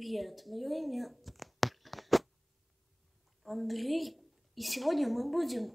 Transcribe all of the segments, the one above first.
Привет, мое имя Андрей, и сегодня мы будем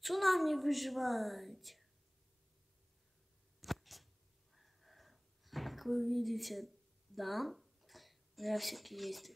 цунами выживать. Как вы видите, да, у меня всякие есть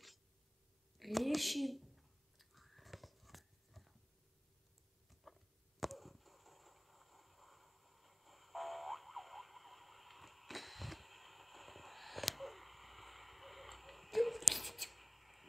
вещи.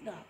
Да.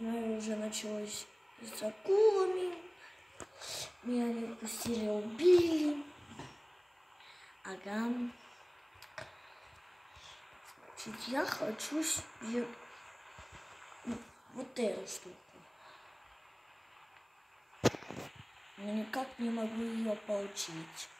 Цунами уже началось с акулами. Меня не пустили, убили. Ага. Значит, я хочу себе ну, вот эту штуку. Но никак не могу ее получить.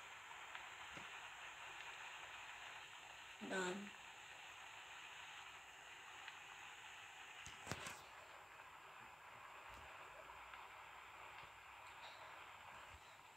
Да.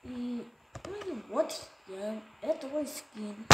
И, ну и вот я этого скин.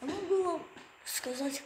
Я могу вам сказать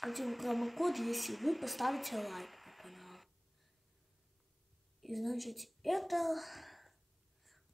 один промокод, если вы поставите лайк на канал. И значит, это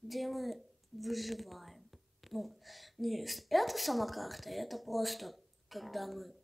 где мы выживаем. Ну, не это сама карта, это просто когда мы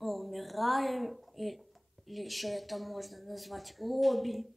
ну, умираем, и, или еще это можно назвать лобби.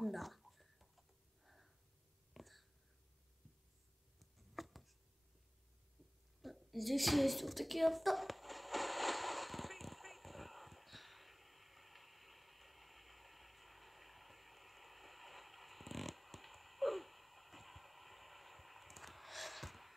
Да. Здесь есть вот такие авто.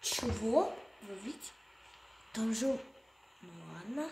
Чего? Вы видите? Там же... Ну ладно.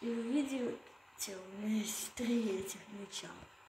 И вы видите, у меня есть три этих меча.